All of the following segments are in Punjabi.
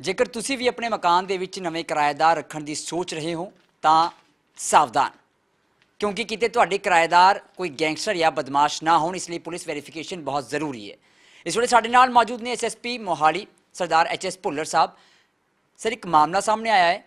ਜੇਕਰ ਤੁਸੀਂ ਵੀ ਆਪਣੇ ਮਕਾਨ ਦੇ ਵਿੱਚ ਨਵੇਂ ਕਿਰਾਏਦਾਰ ਰੱਖਣ ਦੀ ਸੋਚ ਰਹੇ ਹੋ ਤਾਂ ਸਾਵਧਾਨ। ਕਿਉਂਕਿ ਕਿਤੇ ਤੁਹਾਡੇ ਕਿਰਾਏਦਾਰ ਕੋਈ ਗੈਂਗਸਟਰ ਜਾਂ ਬਦਮਾਸ਼ ਨਾ ਹੋਣ ਇਸ ਲਈ ਪੁਲਿਸ ਵੈਰੀਫਿਕੇਸ਼ਨ ਬਹੁਤ ਜ਼ਰੂਰੀ ਹੈ। ਇਸ ਵੇਲੇ ਸਾਡੇ ਨਾਲ ਮੌਜੂਦ ਨੇ SSP Mohali Sardar HS Bhullar Sahib. Sir ਇੱਕ ਮਾਮਲਾ ਸਾਹਮਣੇ ਆਇਆ ਹੈ।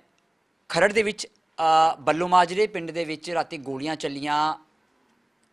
ਖਰੜ ਦੇ ਵਿੱਚ ਅ, ਬੱਲੋ ਮਾਜਰੇ ਪਿੰਡ ਦੇ ਵਿੱਚ ਰਾਤੀ ਗੋਲੀਆਂ ਚੱਲੀਆਂ।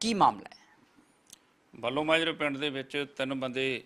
ਕੀ ਮਾਮਲਾ ਹੈ? ਬੱਲੋ ਮਾਜਰੇ ਪਿੰਡ ਦੇ ਵਿੱਚ ਤਿੰਨ ਬੰਦੇ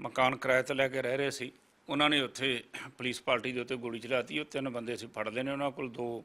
ਮਕਾਨ ਕਿਰਾਏ ਤੇ ਲੈ ਕੇ ਰਹਿ ਰਹੇ ਸੀ। ਉਹਨਾਂ ਨੇ ਉੱਥੇ ਪੁਲਿਸ ਪਾਰਟੀ ਦੇ ਉੱਤੇ ਗੋਲੀ ਚਲਾਤੀ। ਉਹ ਤਿੰਨ ਬੰਦੇ ਅਸੀਂ ਫੜ ਲਏ ਨੇ ਉਹਨਾਂ ਕੋਲ। ਦੋ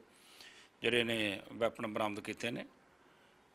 ਜਿਹੜੇ ਨੇ ਵੈਪਨ ਬਰਾਮਦ ਕੀਤੇ ਨੇ।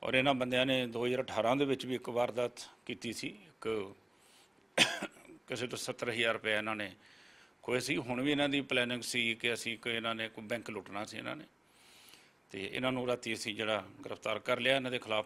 ਔਰ ਇਹਨਾਂ ਬੰਦਿਆਂ ਨੇ 2018 ਦੇ ਵਿੱਚ ਵੀ ਇੱਕ ਵਾਰਦਾਤ ਕੀਤੀ ਸੀ। ਇੱਕ ਕਿਸੇ ਤੋਂ 70000 ਰੁਪਏ ਇਹਨਾਂ ਨੇ ਖੋਏ ਸੀ। ਹੁਣ ਵੀ ਇਹਨਾਂ ਦੀ ਪਲੈਨਿੰਗ ਸੀ ਕਿ ਅਸੀਂ ਕੋਈ ਇਹਨਾਂ ਨੇ ਕੋਈ ਬੈਂਕ ਲੁੱਟਣਾ ਸੀ ਇਹਨਾਂ ਨੇ। ਤੇ ਇਹਨਾਂ ਨੂੰ ਰਾਤੀ ਅਸੀਂ ਜਿਹੜਾ ਗ੍ਰਿਫਤਾਰ ਕਰ ਲਿਆ। ਇਹਨਾਂ ਦੇ ਖਿਲਾਫ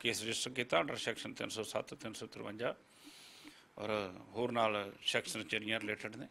ਕੇਸ ਰਜਿਸਟਰ ਕੀਤਾ ਅੰਡਰ ਸੈਕਸ਼ਨ 307 353 ਔਰ ਹੋਰ ਨਾਲ ਸੈਕਸ਼ਨ ਚਰੀਆਂ ਰਿਲੇਟਡ ਨੇ।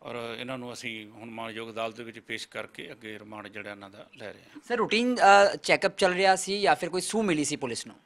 ਔਰ ਇਹਨਾਂ ਨੂੰ ਅਸੀਂ ਹੁਣ ਮਾਨਯੋਗ ਅਦਾਲਤ ਦੇ ਵਿੱਚ ਪੇਸ਼ ਕਰਕੇ ਅੱਗੇ ਰਿਮਾਂਡ ਜਿਹੜਾ ਇਹਨਾਂ ਦਾ ਲੈ ਰਹੇ ਹਾਂ। ਸਰ ਰੂਟੀਨ ਚੈੱਕਅਪ ਚੱਲ ਰਿਹਾ ਸੀ ਜਾਂ ਫਿਰ ਕੋਈ ਸੂ ਮਿਲੀ ਸੀ ਪੁਲਿਸ ਨੂੰ?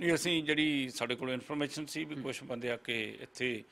ਨਹੀਂ ਅਸੀਂ ਜਿਹੜੀ ਸਾਡੇ ਕੋਲ ਇਨਫੋਰਮੇਸ਼ਨ ਸੀ ਵੀ ਕੁਝ ਬੰਦੇ ਆ ਕੇ ਇੱਥੇ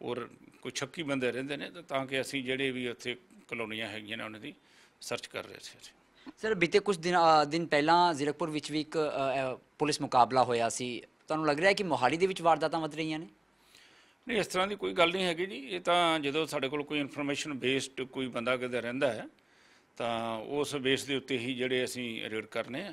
ਔਰ ਕੋਈ ਸ਼ੱਕੀ ਬੰਦੇ ਰਹਿੰਦੇ ਨੇ ਤਾਂ ਤਾਂ ਕਿ ਅਸੀਂ ਜਿਹੜੇ ਵੀ ਉੱਥੇ ਕਲੋਨੀਆਂ ਹੈਗੀਆਂ ਨੇ ਉਹਨਾਂ ਦੀ ਸਰਚ ਕਰ ਰਹੇ ਸੀ ਸਰ ਬੀਤੇ ਕੁਝ ਦਿਨ ਦਿਨ ਪਹਿਲਾਂ ਜ਼ੀਰਕਪੁਰ ਵਿੱਚ ਵੀ ਇੱਕ ਪੁਲਿਸ ਮੁਕਾਬਲਾ ਹੋਇਆ ਸੀ। ਤੁਹਾਨੂੰ ਲੱਗ ਰਿਹਾ ਹੈ ਕਿ ਮੋਹਾਲੀ ਦੇ ਵਿੱਚ ਵਾਰਦਾਤਾਂ ਵੱਧ ਰਹੀਆਂ ਨੇ? ਨਹੀਂ ਇਸ ਤਰ੍ਹਾਂ ਦੀ ਕੋਈ ਗੱਲ ਨਹੀਂ ਹੈਗੀ ਜੀ। ਇਹ ਤਾਂ ਜਦੋਂ ਸਾਡੇ ਕੋਲ ਕੋਈ ਇਨਫੋਰਮੇਸ਼ਨ ਬੇਸਡ ਕੋਈ ਬੰਦਾ ਕਿਤੇ ਰਹਿੰਦਾ ਹੈ ਤਾਂ ਉਸ ਬੇਸ ਦੇ ਉੱਤੇ ਹੀ ਜਿਹੜੇ ਅਸੀਂ ਰੇਡ ਕਰਨੇ ਆ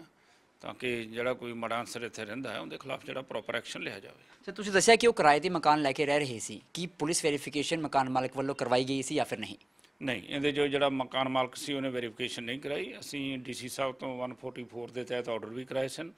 ਤਾਂ ਕਿ ਜਿਹੜਾ ਕੋਈ ਮਾੜਾ ਅਨਸਰ ਇੱਥੇ ਰਹਿੰਦਾ ਹੈ ਉਹਦੇ ਖਿਲਾਫ ਜਿਹੜਾ ਪ੍ਰੋਪਰ ਐਕਸ਼ਨ ਲਿਆ ਜਾਵੇ। ਸਰ ਤੁਸੀਂ ਦੱਸਿਆ ਕਿ ਉਹ ਕਿਰਾਏ ਤੇ ਮਕਾਨ ਲੈ ਕੇ ਰਹਿ ਰਹੇ ਸੀ। ਕੀ ਪੁਲਿਸ ਵੈਰੀਫਿਕੇਸ਼ਨ ਮਕਾਨ ਮਾਲਕ ਵੱਲੋਂ ਕਰਵਾਈ ਗਈ ਸੀ ਜਾਂ ਫਿਰ ਨਹੀਂ? ਨਹੀਂ ਇਹਦੇ ਜੋ ਜਿਹੜਾ ਮਕਾਨ ਮਾਲਕ ਸੀ ਉਹਨੇ ਵੈਰੀਫਿਕੇਸ਼ਨ ਨਹੀਂ ਕਰਾਈ। ਅਸੀਂ ਡੀਸੀ ਸਾਹਿਬ ਤੋਂ 144 ਦੇ ਤਹਿਤ ਆਰਡਰ ਵੀ ਕਰਾਏ ਸਨ।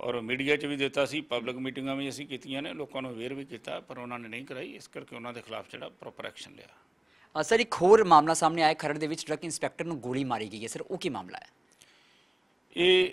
ਔਰ ਮੀਡੀਆ 'ਚ ਵੀ ਦਿੱਤਾ ਸੀ ਪਬਲਿਕ ਮੀਟਿੰਗਾਂ ਵੀ ਅਸੀਂ ਕੀਤੀਆਂ ਨੇ ਲੋਕਾਂ ਨੂੰ ਅਵੇਅਰ ਵੀ ਕੀਤਾ ਪਰ ਉਹਨਾਂ ਨੇ ਨਹੀਂ ਕਰਾਈ ਇਸ ਕਰਕੇ ਉਹਨਾਂ ਦੇ ਖਿਲਾਫ ਜਿਹੜਾ ਪ੍ਰੋਪਰ ਐਕਸ਼ਨ ਲਿਆ। ਸਰ ਇੱਕ ਹੋਰ ਮਾਮਲਾ ਸਾਹਮਣੇ ਆਇਆ ਖਰੜ ਦੇ ਵਿੱਚ ਟਰੱਕ ਇੰਸਪੈਕਟਰ ਨੂੰ ਗੋਲੀ ਮਾਰੀ ਗਈ ਹੈ। ਸਰ ਉਹ ਕੀ ਮਾਮਲਾ ਹੈ? ਇਹ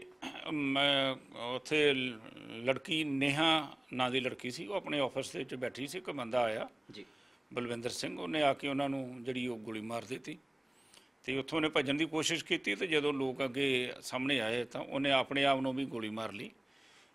ਮੈਂ ਉੱਥੇ ਲੜਕੀ ਨੇਹਾ ਨਾਂ ਦੀ ਲੜਕੀ ਸੀ ਉਹ ਆਪਣੇ ਆਫਿਸ ਦੇ ਵਿੱਚ ਬੈਠੀ ਸੀ ਇੱਕ ਬੰਦਾ ਆਇਆ। ਜੀ। ਬਲਵਿੰਦਰ ਸਿੰਘ ਉਹਨੇ ਆ ਕੇ ਉਹਨਾਂ ਨੂੰ ਜਿਹੜੀ ਉਹ ਗੋਲੀ ਮਾਰ ਦਿੱਤੀ। ਤੇ ਉੱਥੋਂ ਉਹਨੇ ਭੱਜਣ ਦੀ ਕੋਸ਼ਿਸ਼ ਕੀਤੀ ਤੇ ਜਦੋਂ ਲੋਕ ਅੱਗੇ ਸਾਹਮਣੇ ਆਏ ਤਾਂ ਉਹਨੇ ਆਪਣੇ ਆਪ ਨੂੰ ਵੀ ਗੋਲੀ ਮਾਰ ਲਈ।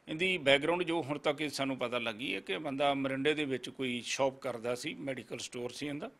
ਇਹਦੀ ਬੈਕਗ੍ਰਾਉਂਡ ਜੋ ਹੁਣ ਤੱਕ ਸਾਨੂੰ ਪਤਾ ਲੱਗੀ ਹੈ ਕਿ ਬੰਦਾ ਮਰਿੰਡੇ ਦੇ ਵਿੱਚ ਕੋਈ ਸ਼ਾਪ ਕਰਦਾ ਸੀ ਮੈਡੀਕਲ ਸਟੋਰ ਸੀ ਇਹਦਾ।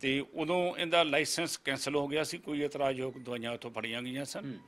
ਤੇ ਉਦੋਂ ਇਹਦਾ ਲਾਇਸੈਂਸ ਕੈਨਸਲ ਹੋ ਗਿਆ ਸੀ ਕੋਈ ਇਤਰਾਜ਼ਯੋਗ ਦਵਾਈਆਂ ਉੱਥੋਂ ਫੜੀਆਂ ਗਈਆਂ ਸਨ।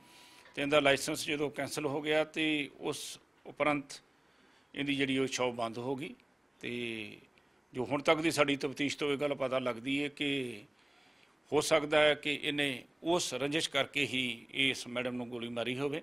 ਤੇ ਇਹਦਾ ਲਾਇਸੈਂਸ ਜਦੋਂ ਕੈਨਸਲ ਹੋ ਗਿਆ ਤੇ ਉਸ ਉਪਰੰਤ ਇਹਦੀ ਜਿਹੜੀ ਉਹ ਸ਼ਾਪ ਬੰਦ ਹੋ ਗਈ। ਤੇ ਜੋ ਹੁਣ ਤੱਕ ਦੀ ਸਾਡੀ ਤਫਤੀਸ਼ ਤੋਂ ਇਹ ਗੱਲ ਪਤਾ ਲੱਗਦੀ ਹੈ ਕਿ ਹੋ ਸਕਦਾ ਹੈ ਕਿ ਇਹਨੇ ਉਸ ਰੰਜਿਸ਼ ਕਰਕੇ ਹੀ ਇਸ ਮੈਡਮ ਨੂੰ ਗੋਲੀ ਮਾਰੀ ਹੋਵੇ।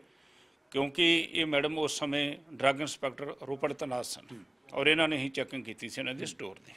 ਕਿਉਂਕਿ ਇਹ ਮੈਡਮ ਉਸ ਸਮੇਂ ਡਰੱਗ ਇੰਸਪੈਕਟਰ ਰੋਪੜ ਤਨਾਸ ਸਨ ਔਰ ਇਹਨਾਂ ਨੇ ਹੀ ਚੈਕਿੰਗ ਕੀਤੀ ਸੀ ਇਹਨਾਂ ਦੇ ਸਟੋਰ ਦੀ।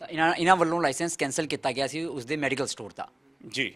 ਤਾਂ ਇਹਨਾਂ ਇਹਨਾਂ ਵੱਲੋਂ ਲਾਇਸੈਂਸ ਕੈਨਸਲ ਕੀਤਾ ਗਿਆ ਸੀ ਉਸ ਦੇ ਮੈਡੀਕਲ ਸਟੋਰ ਦਾ। ਜੀ।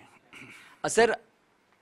ਅ, ਸਰ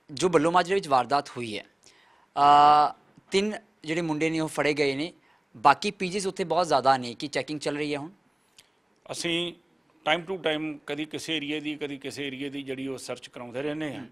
ਜੋ ਬੱਲੋ ਮਾਜਰੇ ਵਿੱਚ ਵਾਰਦਾਤ ਹੋਈ ਹੈ ਅ, ਤਿੰਨ ਜਿਹੜੇ ਮੁੰਡੇ ਨੇ ਉਹ ਫੜੇ ਗਏ ਨੇ ਬਾਕੀ ਪੀਜੀਸ ਉੱਥੇ ਬਹੁਤ ਜ਼ਿਆਦਾ ਨੇ ਕਿ ਚੈਕਿੰਗ ਚੱਲ ਰਹੀ ਹੈ ਹੁਣ? ਅਸੀਂ ਟਾਈਮ ਟੂ ਟਾਈਮ ਕਦੀ ਕਿਸੇ ਏਰੀਏ ਦੀ ਕਦੀ ਕਿਸੇ ਏਰੀਏ ਦੀ ਜਿਹੜੀ ਉਹ ਸਰਚ ਕਰਾਉਂਦੇ ਰਹਿੰਦੇ ਆ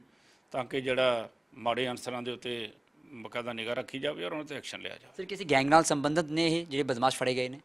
ਤਾਂ ਕਿ ਜਿਹੜਾ ਮਾੜੇ ਅਨਸਰਾਂ ਦੇ ਉੱਤੇ ਬਕਾਇਦਾ ਨਿਗਾਹ ਰੱਖੀ ਜਾਵੇ ਔਰ ਉਹਨਾਂ ਤੇ ਐਕਸ਼ਨ ਲਿਆ ਜਾਵੇ। ਸਰ ਕਿਸੇ ਗੈਂਗ ਨਾਲ ਸੰਬੰਧਿਤ ਨੇ ਇਹ ਜਿਹੜੇ ਬਦਮਾਸ਼ ਫੜੇ ਗਏ ਨੇ?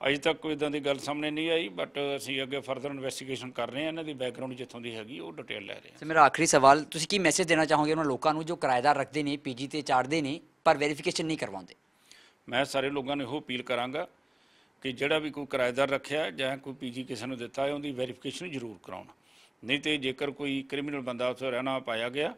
ਅਜੇ ਤੱਕ ਕੋਈ ਇਦਾਂ ਦੀ ਗੱਲ ਸਾਹਮਣੇ ਨਹੀਂ ਆਈ ਬਟ ਅਸੀਂ ਅੱਗੇ ਫਰਦਰ ਇਨਵੈਸਟੀਗੇਸ਼ਨ ਕਰ ਰਹੇ ਹਾਂ। ਇਹਨਾਂ ਦੀ ਬੈਕਗ੍ਰਾਉਂਡ ਜਿੱਥੋਂ ਦੀ ਹੈਗੀ ਉਹ ਡਿਟੇਲ ਲੈ ਰਹੇ ਹਾਂ। ਸਰ ਮੇਰਾ ਆਖਰੀ ਸਵਾਲ ਤੁਸੀਂ ਕੀ ਮੈਸੇਜ ਦੇਣਾ ਚਾਹੋਗੇ ਉਹਨਾਂ ਲੋਕਾਂ ਨੂੰ ਜੋ ਕਿਰਾਏਦਾਰ ਰੱਖਦੇ ਨੇ ਪੀਜੀ ਤੇ ਚਾੜਦੇ ਨੇ ਪਰ ਵੈਰੀਫਿਕੇਸ਼ਨ ਨਹੀਂ ਕਰਵਾਉਂਦੇ? ਮੈਂ ਸਾਰੇ ਲੋਕਾਂ ਨੂੰ ਇਹੋ ਅਪੀਲ ਕਰਾਂਗਾ ਕਿ ਜਿਹੜਾ ਵੀ ਕੋਈ ਕਿਰਾਏਦਾਰ ਰੱਖਿਆ ਜਾਂ ਕੋਈ ਪੀਜੀ ਕਿਸੇ ਨੂੰ ਦਿੱਤਾ ਹੈ ਉਹਦੀ ਵੈਰੀਫਿਕੇਸ਼ਨ ਜ਼ਰੂਰ ਕਰਾਉਣ। ਨਹੀਂ ਤੇ ਜੇਕਰ ਕੋਈ ਕ੍ਰਿਮੀਨਲ ਬੰਦਾ ਉੱਥੇ ਰਹਿਣਾ ਪਾਇਆ ਗਿਆ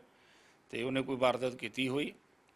ਤੇ ਉਹਨੇ ਕੋਈ ਵਾਰਦਾਤ ਕੀਤੀ ਹੋਈ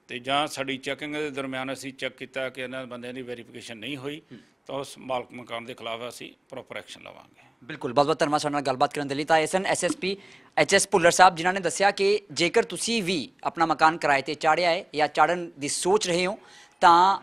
ਤੇ ਜਾਂ ਸਾਡੀ ਚੈਕਿੰਗ ਦੇ ਦਰਮਿਆਨ ਅਸੀਂ ਚੈੱਕ ਕੀਤਾ ਕਿ ਇਹਨਾਂ ਬੰਦਿਆਂ ਦੀ ਵੈਰੀਫਿਕੇਸ਼ਨ ਨਹੀਂ ਹੋਈ ਤਾਂ ਉਸ ਮਾਲਕ ਮਕਾਨ ਦੇ ਖਿਲਾਫ ਅਸੀਂ ਪ੍ਰੋਪਰ ਐਕਸ਼ਨ ਲਵਾਂਗੇ। ਬਿਲਕੁਲ ਬਹੁਤ ਬਹੁਤ ਧੰਨਵਾਦ ਸਾਡੇ ਨਾਲ ਗੱਲਬਾਤ ਕਰਨ ਦੇ ਲਈ। ਤਾਂ ਐਸਐਨ ਐਸਐਸਪੀ ਐਚਐਸ ਭੁੱਲਰ ਸਾਹਿਬ ਜਿਨ੍ਹਾਂ ਨੇ ਦੱਸਿਆ ਕਿ ਜੇਕਰ ਤੁਸੀਂ ਵੀ ਆਪਣਾ ਮਕਾਨ ਕਿਰਾਏ ਤੇ ਚਾੜਿਆ ਹੈ ਜਾਂ ਚਾੜਨ ਦੀ ਸੋਚ ਰਹੇ ਹੋ ਤਾਂ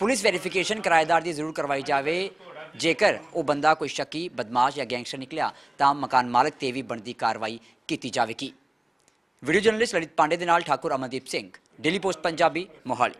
ਪੁਲਿਸ ਵੈਰੀਫਿਕੇਸ਼ਨ ਕਿਰਾਏਦਾਰ ਦੀ ਜ਼ਰੂਰ ਕਰਵਾਈ ਜਾਵੇ। ਜੇਕਰ ਉਹ ਬੰਦਾ ਕੋਈ ਸ਼ੱਕੀ ਬਦਮਾਸ਼ ਜਾਂ ਗੈਂਗਸਟਰ ਨਿਕਲਿਆ ਤਾਂ ਮਕਾਨ ਮਾਲਕ ਤੇ ਵੀ ਬਣਦੀ ਕਾਰਵਾਈ ਕੀਤੀ ਜਾਵੇਗੀ। ਵੀਡੀਓ ਜਰਨਲਿਸਟ ਲਲਿਤ ਪਾਂਡੇ ਦੇ ਨਾਲ ਠਾਕੁਰ ਅਮਨਦੀਪ ਸਿੰਘ ਡੇਲੀ ਪੋਸਟ ਪੰਜਾਬੀ ਮੋਹਾਲੀ